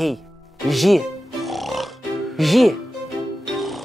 Ei, Gi! Gi!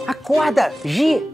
Acorda, Gi!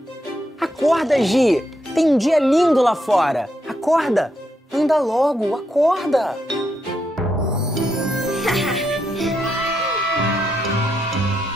Acorda, Gi! Tem um dia lindo lá fora! Acorda! Anda logo, acorda!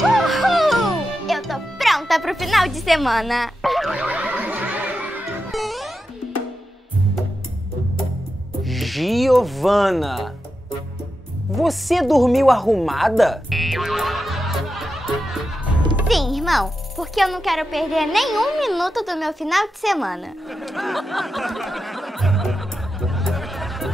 Uhul! Eu tô pronta pro final de semana. Giovana! Você dormiu arrumada? Sim, irmão, porque eu não quero perder nenhum minuto do meu final de semana.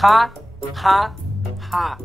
Ha, ha, ha.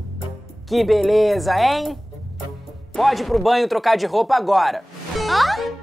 Que beleza, hein? Pode ir pro banho trocar de roupa agora. Hã?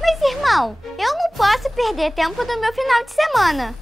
Mas, irmão, eu não posso perder tempo do meu final de semana.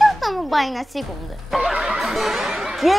Eu tomo banho na segunda. Quê?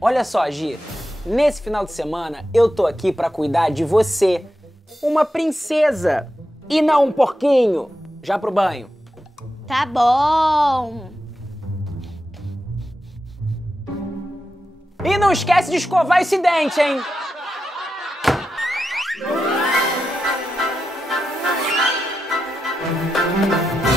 Olha só, Gi. Nesse final de semana eu tô aqui pra cuidar de você. Uma princesa. E não um porquinho. Já pro banho. Tá bom. E não esquece de escovar esse dente, hein?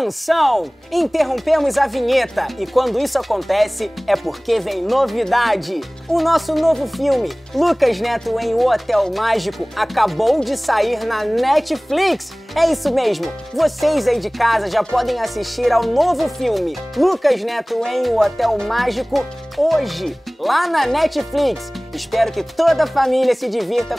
Atenção! Interrompemos a vinheta e quando isso acontece é porque vem novidade. O nosso novo filme, Lucas Neto em O Hotel Mágico, acabou de sair na Netflix. É isso mesmo, vocês aí de casa já podem assistir ao novo filme Lucas Neto em O Hotel Mágico hoje, lá na Netflix. Espero que toda a família se divirta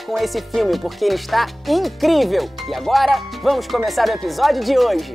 com esse filme, porque ele está incrível. E agora, vamos começar o episódio de hoje.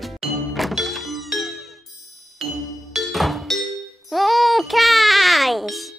Lucas!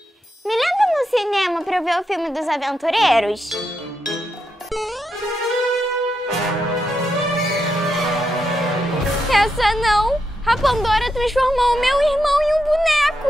Me leva no cinema pra eu ver o filme dos aventureiros? Essa não! A Pandora transformou o meu irmão em um boneco!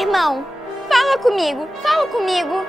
Irmão, fala comigo, fala comigo.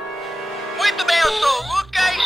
Muito bem, eu sou o Lucas.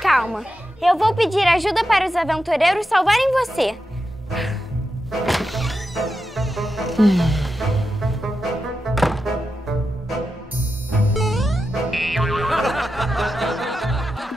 Calma, eu vou pedir ajuda para os aventureiros salvarem você.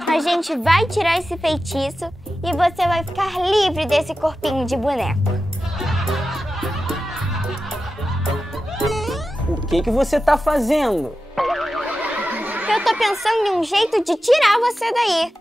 A gente vai tirar esse feitiço e você vai ficar livre desse corpinho de boneco. O que que você tá fazendo? Eu tô pensando em um jeito de tirar você daí.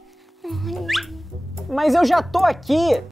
Mas eu já tô aqui.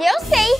Eu sei.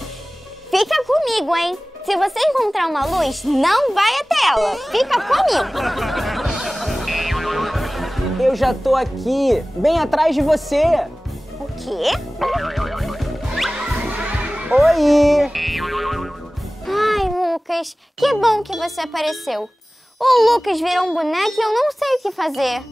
Fica comigo, hein? Se você encontrar uma luz, não vai até ela. Fica comigo. Eu já tô aqui, bem atrás de você. O quê? Oi! Ai, Lucas, que bom que você apareceu. O Lucas virou um boneco e eu não sei o que fazer.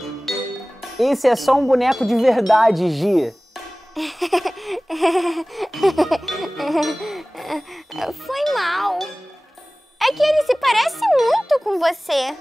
Esse é só um boneco de verdade, Gi. Foi mal. É que ele se parece muito com você.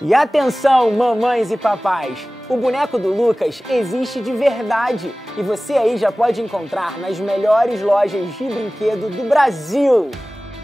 E atenção, mamães e papais! O boneco do Lucas existe de verdade e você aí já pode encontrar nas melhores lojas de brinquedo do Brasil.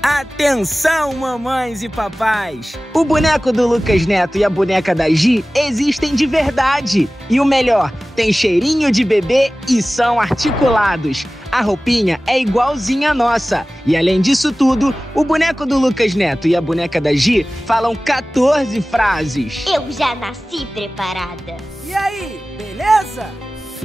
Atenção, mamães e papais! O boneco do Lucas Neto e a boneca da Gi existem de verdade. E o melhor, tem cheirinho de bebê e são articulados. A roupinha é igualzinha à nossa. E além disso tudo, o boneco do Lucas Neto e a boneca da Gi falam 14 frases. Eu já nasci preparada. E aí, beleza?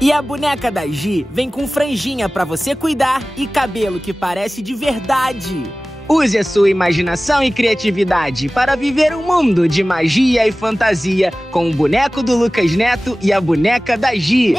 E a boneca da Gi vem com franjinha pra você cuidar e cabelo que parece de verdade. Use a sua imaginação e criatividade para viver um mundo de magia e fantasia com o boneco do Lucas Neto e a boneca da Gi.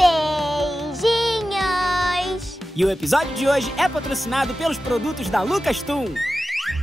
Beijinhos! E o episódio de hoje é patrocinado pelos produtos da Lucas Tum.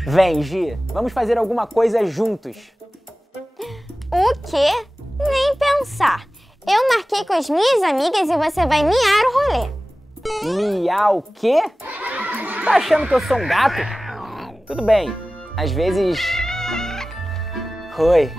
Vem, Gi, vamos fazer alguma coisa juntos. O quê? Nem pensar. Eu marquei com as minhas amigas e você vai miar o rolê. Miar o quê? Tá achando que eu sou um gato? Tudo bem, às vezes. Oi.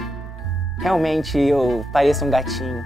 Realmente eu pareço um gatinho.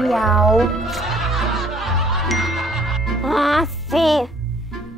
Miau. Ah, Fê.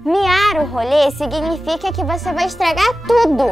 Miar o rolê significa que você vai estragar tudo.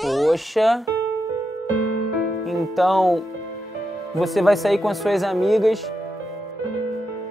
Poxa. Então, você vai sair com as suas amigas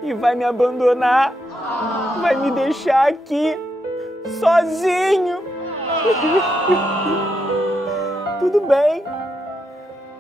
e vai me abandonar. Vai me deixar aqui sozinho. Tudo bem.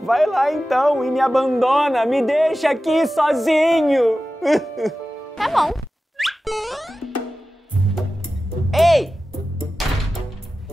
Vai lá então e me abandona, me deixa aqui sozinho. Tá bom. Ei!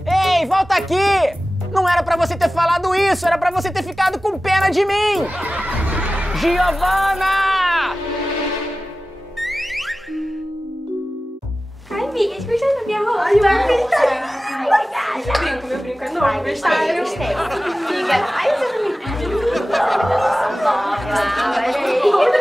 Ei, volta aqui! Não era pra você ter falado isso, era pra você ter ficado com pena de mim! Giovana! Ai, amigas, gostaram da minha roupa? Ai, vai acreditar. Meu brinco, meu brinco é novo. Gostaram? Gostei. Amiga, ai, você não me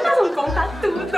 Nós vamos contar tudo.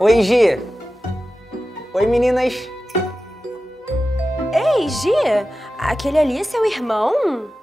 Oi, Gi! Oi, meninas! Ei, Gia, aquele ali é seu irmão?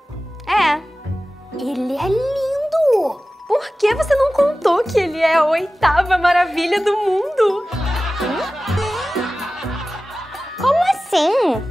Que você não contou que ele é a oitava maravilha do mundo? Como assim?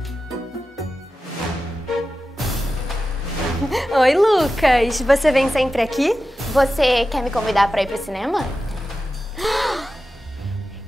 Oi, Lucas. Você vem sempre aqui? Você quer me convidar pra ir pro cinema?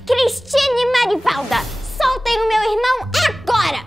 Cristine Marivalda, soltem o meu irmão agora!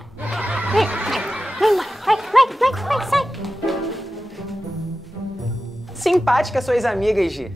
Vem, vai, vai, vai, vai, vai, vai, sai! Simpáticas suas amigas, Gi.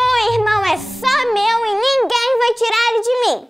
O irmão é só meu e ninguém vai tirar ele de mim!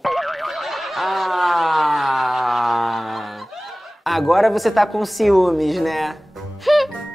Ah! Agora você tá com ciúmes, né?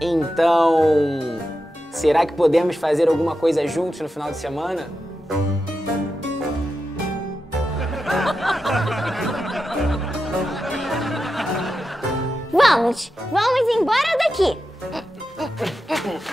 Então, será que podemos fazer alguma coisa juntos no final de semana? Vamos, vamos embora daqui!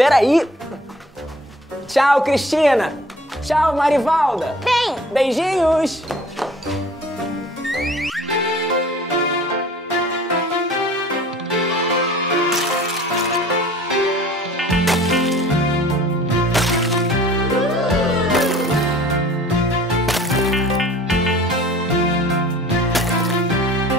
Peraí! Tchau, Cristina! Tchau, Marivalda! Vem! Beijinhos!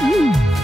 Woo!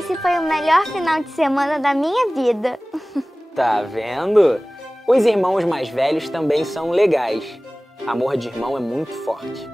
Esse foi o melhor final de semana da minha vida. Tá vendo? Os irmãos mais velhos também são legais. Amor de irmão é muito forte.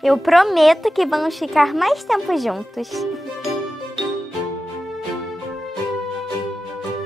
Eu prometo que vamos ficar mais tempo juntos.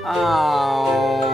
Ah,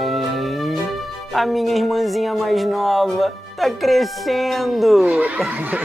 a minha irmãzinha mais nova tá crescendo.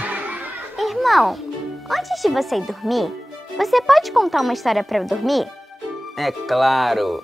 Irmão, antes de você ir dormir, você pode contar uma história para dormir? É claro.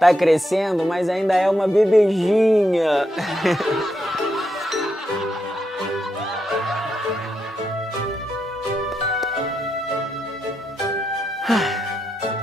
Tá crescendo, mas ainda é uma bebejinha.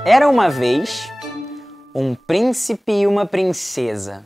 Era uma vez um príncipe e uma princesa.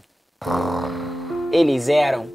Eles eram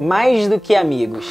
mais do que amigos.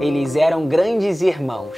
Eles eram grandes irmãos.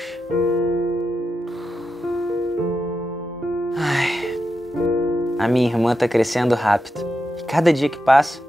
A minha irmã tá crescendo rápido. E cada dia que passa,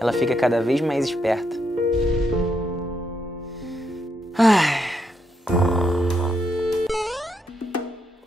ela fica cada vez mais esperta. Ai,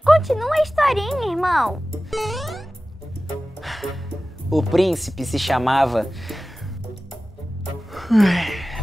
Continua a historinha, irmão. o príncipe se chamava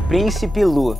Príncipe Lu.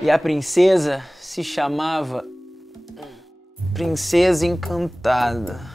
E a princesa se chamava Princesa Encantada.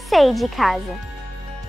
Você aí de casa?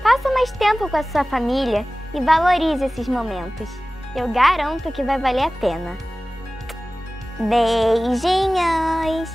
Faça mais tempo com a sua família e valorize esses momentos. Eu garanto que vai valer a pena. Beijinhos!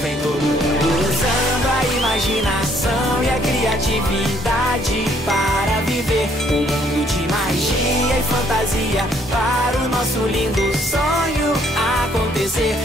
Vem todo mundo usando a imaginação e a criatividade para viver um mundo de magia e fantasia para o nosso lindo sonho acontecer.